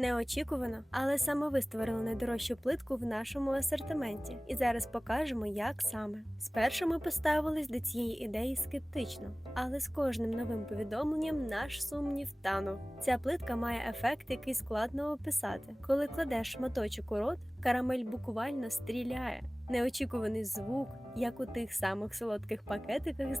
Неочікувано, але саме ви створили найдорожчу плитку в нашому асортименті, і зараз покажемо, як саме. Спершу ми поставились до цієї ідеї скептично, але з кожним новим повідомленням наш сумнів танув. Ця плитка має ефект, який складно описати. Коли кладеш шматочок у рот, карамель буквально стріляє. Неочікуваний звук, як у тих самих солодких пакетиках з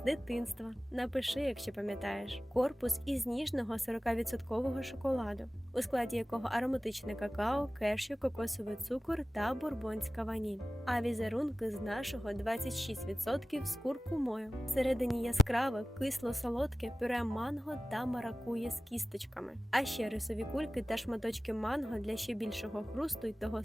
дитинства. Напиши, якщо пам'ятаєш, корпус із ніжного 40% шоколаду, у складі якого ароматичне какао, кешю, кокосовий цукор та бурбонська ваніль. А візерунки з нашого 26% з куркумою. Всередині яскраве, кисло-солодке пюре манго та маракує з кісточками. А ще рисові кульки та шматочки манго для ще більшого хрусту і того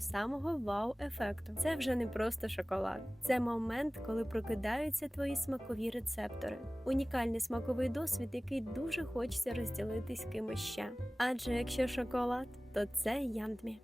самого вау-ефекту. Це вже не просто шоколад. Це момент, коли прокидаються твої смакові рецептори. Унікальний смаковий досвід, який дуже хочеться розділитись кимось ще. Адже якщо шоколад, то це яндмі.